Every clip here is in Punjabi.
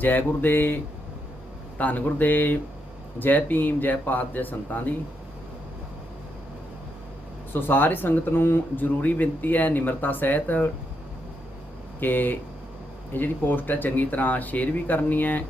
ਜੈ ਗੁਰਦੇਵ, ਧੰਨ ਗੁਰਦੇਵ, ਜੈ ਭੀਮ, ਜੈ ਪਾਤ ਜੈ ਸੰਤਾਂ ਦੀ। ਸੋ ਸਾਰੀ ਸੰਗਤ ਨੂੰ ਜ਼ਰੂਰੀ ਬੇਨਤੀ ਹੈ, ਨਿਮਰਤਾ ਸਹਿਤ ਕਿ ਇਹ ਜਿਹੜੀ ਪੋਸਟ ਹੈ, ਚੰਗੀ ਤਰ੍ਹਾਂ ਸ਼ੇਅਰ ਵੀ ਕਰਨੀ ਹੈ।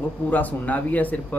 ਉਹ ਪੂਰਾ ਸੁਣਨਾ ਵੀ ਹੈ, ਸਿਰਫ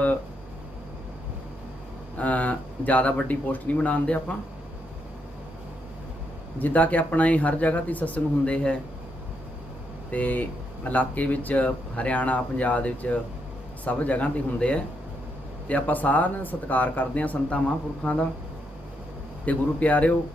ਜ਼ਿਆਦਾ ਵੱਡੀ ਪੋਸਟ ਨਹੀਂ ਬਣਾਉਂਦੇ ਆਪਾਂ। ਜਿੱਦਾਂ ਕਿ ਆਪਣਾ ਇਹ ਹਰ ਜਗ੍ਹਾ ਤੇ ਸਤਸੰਗ ਹੁੰਦੇ ਹੈ, ਤੇ ਇਲਾਕੇ ਵਿੱਚ, ਹਰਿਆਣਾ, ਪੰਜਾਬ ਦੇ ਵਿੱਚ ਸਭ ਜਗ੍ਹਾ ਤੇ ਹੁੰਦੇ ਆ। ਤੇ ਆਪਾਂ ਸਾਰਿਆਂ ਸਤਿਕਾਰ ਕਰਦੇ ਆ ਸੰਤਾਂ ਮਹਾਂਪੁਰਖਾਂ ਦਾ। ਤੇ ਗੁਰੂ ਪਿਆਰਿਓ,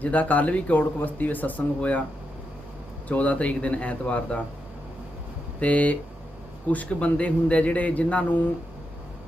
ਜਿਹਦਾ ਕੱਲ ਵੀ ਕੌੜਕ ਬਸਤੀ ਵਿੱਚ ਸਤਸੰਗ ਹੋਇਆ 14 ਤਰੀਕ ਦਿਨ ਐਤਵਾਰ ਦਾ। ਤੇ ਕੁਝ ਕੁ ਬੰਦੇ ਹੁੰਦੇ ਜਿਹੜੇ ਜਿਨ੍ਹਾਂ ਨੂੰ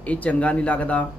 ਇਹ ਚੰਗਾ ਨਹੀਂ ਲੱਗਦਾ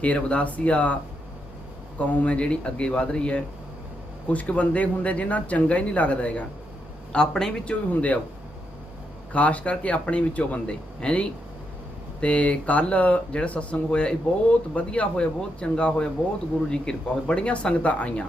ਕਿ ਰਵਦਾਸੀਆ ਕੌਮ ਹੈ ਜਿਹੜੀ ਅੱਗੇ ਵਧ ਰਹੀ ਹੈ। ਕੁਝ ਕੁ ਬੰਦੇ ਹੁੰਦੇ ਜਿਨ੍ਹਾਂ ਚੰਗਾ ਹੀ ਨਹੀਂ ਲੱਗਦਾ ਹੈਗਾ। ਆਪਣੇ ਵਿੱਚੋਂ ਵੀ ਹੁੰਦੇ ਆ ਉਹ। ਖਾਸ ਕਰਕੇ ਆਪਣੇ ਵਿੱਚੋਂ ਬੰਦੇ, ਹੈ ਜੀ ਤੇ ਕੱਲ ਜਿਹੜਾ ਸਤਸੰਗ ਹੋਇਆ, ਇਹ ਬਹੁਤ ਵਧੀਆ ਹੋਇਆ, ਬਹੁਤ ਚੰਗਾ ਹੋਇਆ, ਬਹੁਤ ਗੁਰੂ ਜੀ ਕਿਰਪਾ ਹੋਈ, ਬੜੀਆਂ ਸੰਗਤਾਂ ਆਈਆਂ।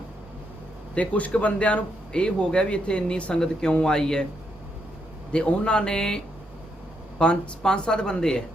ਤੇ ਕੁਝ ਕੁ ਬੰਦਿਆਂ ਨੂੰ ਇਹ ਹੋ ਗਿਆ ਵੀ ਇੱਥੇ ਇੰਨੀ ਸੰਗਤ ਕਿਉਂ ਆਈ ਹੈ? ਤੇ ਉਹਨਾਂ ਨੇ ਪੰਜ ਪੰਜ, ਸੱਤ ਬੰਦੇ ਹੈ।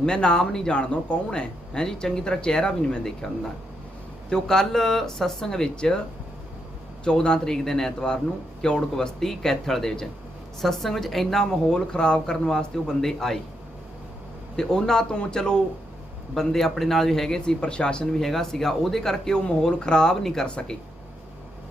ਮੈਂ ਨਾਮ ਨਹੀਂ ਜਾਣਦਾ ਕੌਣ ਹੈ? ਹੈ ਜੀ? ਚੰਗੀ ਤਰ੍ਹਾਂ ਚਿਹਰਾ ਵੀ ਨਹੀਂ ਮੈਂ ਦੇਖਿਆ ਉਹਨਾਂ ਦਾ ਤੇ ਉਹ ਕੱਲ ਸਤਸੰਗ ਵਿੱਚ 14 ਤਰੀਕ ਦੇ ਐਤਵਾਰ ਨੂੰ ਕਿਉੜਕ ਬਸਤੀ ਕੈਥਲ ਦੇ ਵਿੱਚ। ਸਤਸੰਗ ਵਿੱਚ ਇੰਨਾ ਮਾਹੌਲ ਖਰਾਬ ਕਰਨ ਵਾਸਤੇ ਉਹ ਬੰਦੇ ਆਏ। ਤੇ ਉਹਨਾਂ ਤੋਂ ਚਲੋ ਬੰਦੇ ਆਪਣੇ ਨਾਲ ਵੀ ਹੈਗੇ ਸੀ, ਪ੍ਰਸ਼ਾਸਨ ਵੀ ਹੈਗਾ ਸੀਗਾ, ਉਹਦੇ ਕਰਕੇ ਉਹ ਮਾਹੌਲ ਖਰਾਬ ਨਹੀਂ ਕਰ ਸਕੇ।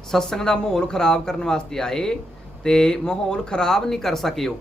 ਸਤਸੰਗ ਦਾ ਮਾਹੌਲ ਖਰਾਬ ਕਰਨ ਵਾਸਤੇ ਆਏ ਤੇ ਮਾਹੌਲ ਖਰਾਬ ਨਹੀਂ ਕਰ ਸਕੇ ਉਹ।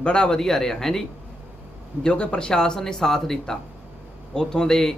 ਬੜਾ ਵਧੀਆ ਰਿਹਾ, ਹੈ ਜੀ? ਜੋ ਕਿ ਪ੍ਰਸ਼ਾਸਨ ਨੇ ਸਾਥ ਦਿੱਤਾ। ਉਥੋਂ ਦੇ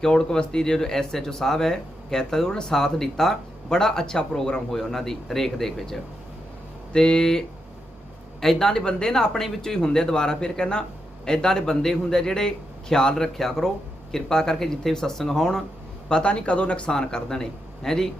ਕਿਉੜਕ ਬਸਤੀ ਦੇ ਜੋ ਐਸਐਚਓ ਸਾਹਿਬ ਹੈ ਕਹਿੰਦਾ ਉਹਨਾਂ ਨੇ ਸਾਥ ਦਿੱਤਾ। ਬੜਾ ਅੱਛਾ ਪ੍ਰੋਗਰਾਮ ਹੋਇਆ ਉਹਨਾਂ ਦੀ ਰੇਖ ਦੇਖ ਵਿੱਚ। ਤੇ ਐਦਾਂ ਦੇ ਬੰਦੇ ਨਾ ਆਪਣੇ ਵਿੱਚੋਂ ਹੀ ਹੁੰਦੇ ਆ, ਦੁਬਾਰਾ ਫਿਰ ਕਹਿੰਦਾ ਐਦਾਂ ਦੇ ਬੰਦੇ ਹੁੰਦੇ ਜਿਹੜੇ ਖਿਆਲ ਰੱਖਿਆ ਕਰੋ ਕਿਰਪਾ ਕਰਕੇ ਜਿੱਥੇ ਵੀ ਸਤਸੰਗ ਹੋਣ ਪਤਾ ਨਹੀਂ ਕਦੋਂ ਨੁਕਸਾਨ ਕਰ ਦੇਣੇ ਹੈ ਜੀ?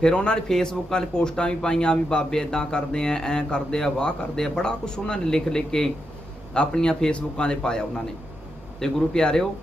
ਫਿਰ ਉਹਨਾਂ ਨੇ ਫੇਸਬੁੱਕ ਵਾਲੇ ਪੋਸਟਾਂ ਵੀ ਪਾਈਆਂ ਵੀ ਬਾਬੇ ਇਦਾਂ ਕਰਦੇ ਆ ਐਂ ਕਰਦੇ ਆ ਵਾਹ ਕਰਦੇ ਆ ਬੜਾ ਕੁਝ ਉਹਨਾਂ ਨੇ ਲਿਖ ਲਿਖ ਕੇ ਆਪਣੀਆਂ ਫੇਸਬੁੱਕਾਂ 'ਤੇ ਪਾਇਆ ਉਹਨਾਂ ਨੇ। ਤੇ ਗੁਰੂ ਪਿਆਰਿਓ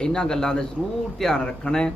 ਇਹਨਾਂ ਗੱਲਾਂ ਦਾ ਜ਼ਰੂਰ ਧਿਆਨ ਰੱਖਣਾ ਹੈ।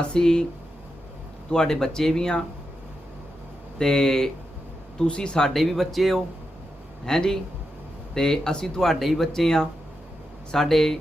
ਅਸੀਂ ਤੁਹਾਡੇ ਬੱਚੇ ਵੀ ਆ ਤੇ ਤੁਸੀਂ ਸਾਡੇ ਵੀ ਬੱਚੇ ਹੋ, ਹੈਂ ਜੀ? ਤੇ ਅਸੀਂ ਤੁਹਾਡੇ ਹੀ ਬੱਚੇ ਆ। ਸਾਡੇ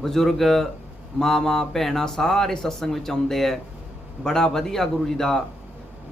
ਬਜ਼ੁਰਗ ਮਾਮਾ ਭੈਣਾ ਸਾਰੇ ਸਤਸੰਗ ਵਿੱਚ ਆਉਂਦੇ ਆ ਬੜਾ ਵਧੀਆ ਗੁਰੂ ਜੀ ਦਾ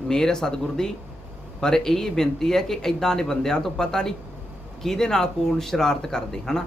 ਮੇਰ ਹੈ ਸਤਿਗੁਰ ਦੀ। ਪਰ ਇਹ ਬੇਨਤੀ ਹੈ ਕਿ ਇਦਾਂ ਦੇ ਬੰਦਿਆਂ ਤੋਂ ਪਤਾ ਨਹੀਂ ਕਿਹਦੇ ਨਾਲ ਕੋਣ ਸ਼ਰਾਰਤ ਕਰਦੇ, ਹਨਾ?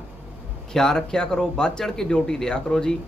ਖਿਆਲ ਰੱਖਿਆ ਕਰੋ, ਵੱਧ ਚੜ ਕੇ ਡਿਊਟੀ ਦਿਆ ਕਰੋ ਜੀ।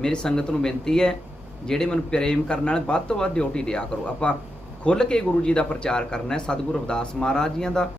ਮੇਰੀ ਸੰਗਤ ਨੂੰ ਬੇਨਤੀ ਹੈ ਜਿਹੜੇ ਮੈਨੂੰ ਪ੍ਰੇਮ ਕਰਨ ਵਾਲੇ ਵੱਧ ਤੋਂ ਵੱਧ ਡਿਊਟੀ ਦਿਆ ਕਰੋ। ਆਪਾਂ ਖੁੱਲ ਕੇ ਗੁਰੂ ਜੀ ਦਾ ਪ੍ਰਚਾਰ ਕਰਨਾ ਹੈ, ਸਤਿਗੁਰੂ ਰਵਿਦਾਸ ਮਹਾਰਾਜ ਜੀਆਂ ਦਾ।